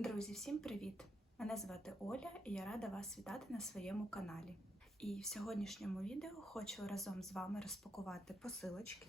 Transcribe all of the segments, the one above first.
Друзі, всім привіт! Мене звати Оля і я рада вас вітати на своєму каналі. І в сьогоднішньому відео хочу разом з вами розпакувати посилочки,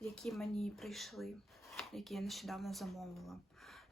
які мені прийшли, які я нещодавно замовила.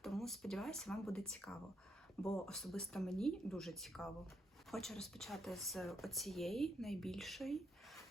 Тому сподіваюся, вам буде цікаво, бо особисто мені дуже цікаво. Хочу розпочати з оцієї найбільшої.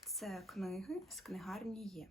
Це книги з книгарні є.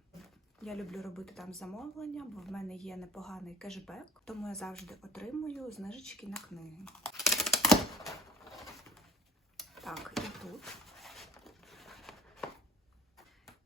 Я люблю робити там замовлення, бо в мене є непоганий кешбек, тому я завжди отримую знижечки на книги. Так, і тут.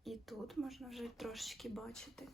І тут можна вже трошечки бачити.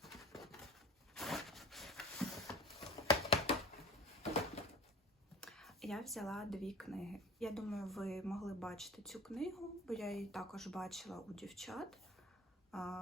Я взяла дві книги. Я думаю, ви могли бачити цю книгу, бо я її також бачила у дівчат.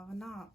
Вона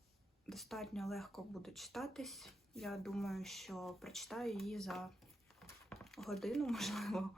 достатньо легко буде читатись. Я думаю, що прочитаю її за годину, можливо.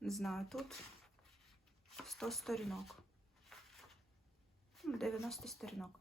Не знаю, тут 100 сторінок. Ну, 90 сторінок.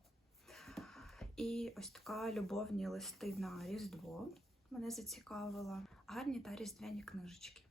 І ось така любовні листи на Різдво мене зацікавила. Гарні та різдвяні книжечки.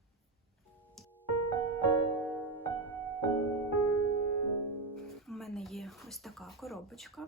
У мене є ось така коробочка.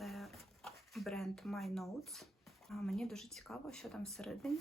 Це бренд My Notes. А Мені дуже цікаво, що там всередині.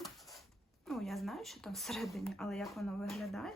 Ну, я знаю, що там всередині, але як воно виглядає.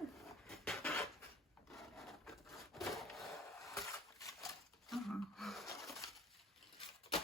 Ага.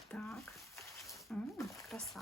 Так. М, краса.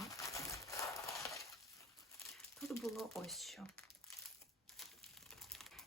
Тут було ось що.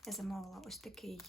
Я замовила ось такий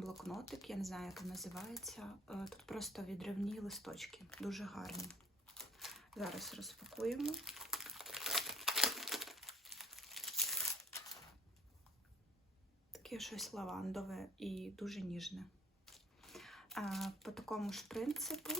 блокнотик, я не знаю, як він називається. Е, Тут просто відривні листочки, дуже гарні. Зараз розпакуємо. Таке щось лавандове і дуже ніжне. Е, По такому ж принципу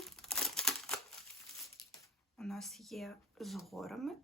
у нас є з горами.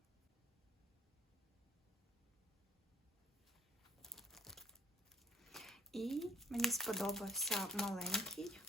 І мені сподобався маленький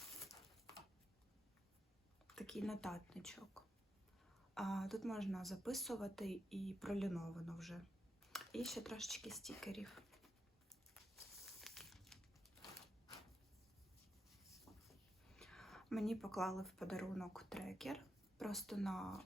такий нотатничок. А, Тут можна записувати і проліновано вже. І ще трошечки стікерів. Мені поклали в подарунок трекер просто на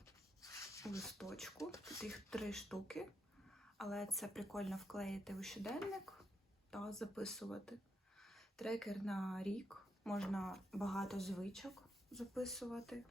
листочку. Тут їх три штуки, але це прикольно вклеїти у щоденник та записувати. Трекер на рік, можна багато звичок записувати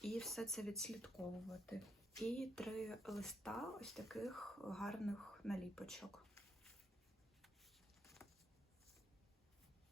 і все це відслідковувати. І три листа ось таких гарних наліпочок.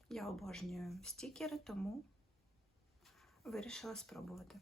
Я обожнюю стікери, тому вирішила спробувати.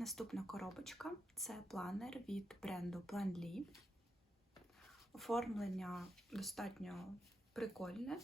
Наступна коробочка це планер від бренду Planly. Оформлення достатньо прикольне.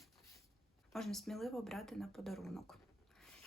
Можна сміливо брати на подарунок.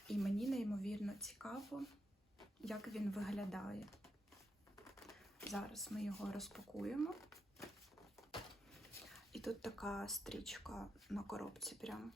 І мені неймовірно цікаво, як він виглядає. Зараз ми його розпакуємо. І тут така стрічка на коробці прям.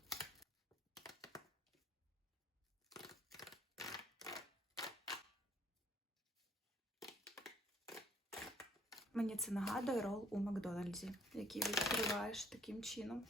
Мені це нагадує рол у Макдональдсі, який відкриваєш таким чином.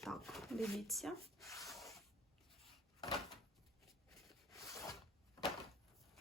Так, дивіться.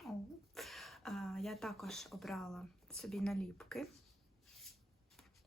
О. Я також обрала собі наліпки.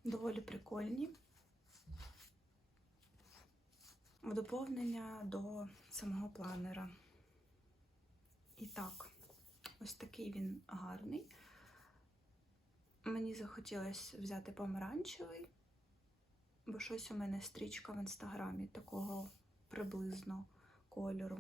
Доволі прикольні. В доповнення до самого планера. І так, ось такий він гарний. Мені захотілося взяти помаранчевий, бо щось у мене стрічка в інстаграмі такого приблизно кольору.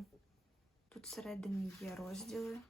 Тут всередині є розділи,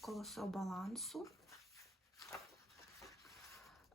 колесо балансу,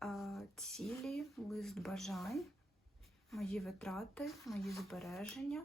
е, цілі, лист бажань, мої витрати, мої збереження,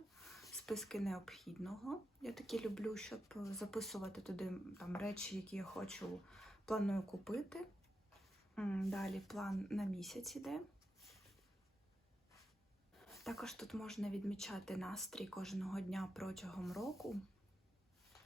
списки необхідного. Я такі люблю, щоб записувати туди там речі, які я хочу планую купити. Далі план на місяць іде. Також тут можна відмічати настрій кожного дня протягом року.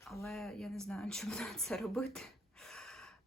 але я не знаю, буду це робити.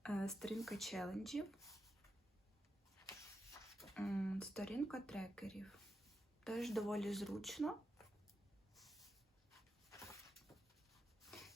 Е, Сторінка челенджів. Сторінка трекерів. Теж доволі зручно.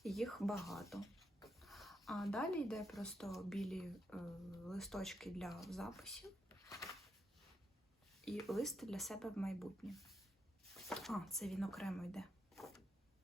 Їх багато. А далі йде просто білі е, листочки для записів і лист для себе в майбутнє. А, це він окремо йде.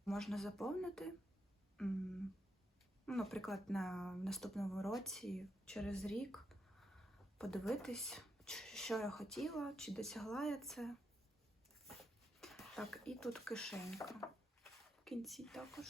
Можна заповнити. ну, Наприклад, на наступному році, через рік, подивитись, що я хотіла, чи досягла я це. Так, і тут кишенька. В кінці також.